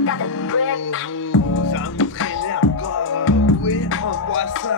Vous vous entraînez encore, euh, oui, on voit ça.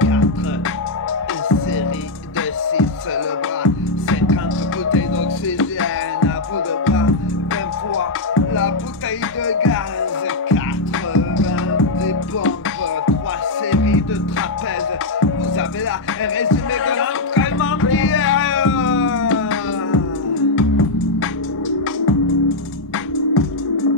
4 séries de 6, le bras, 50 bouteilles d'oxygène à bout de bras, 20 fois la bouteille de gaz, 80 des pompes, 3 séries de trapèzes, vous avez la RS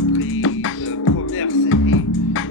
reprise, première série,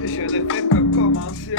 je ne fais que commencer.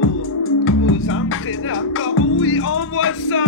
Vous, vous entraînez encore, oui, on voit ça.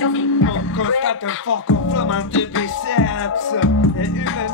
On constate un fort gonflement de biceps et une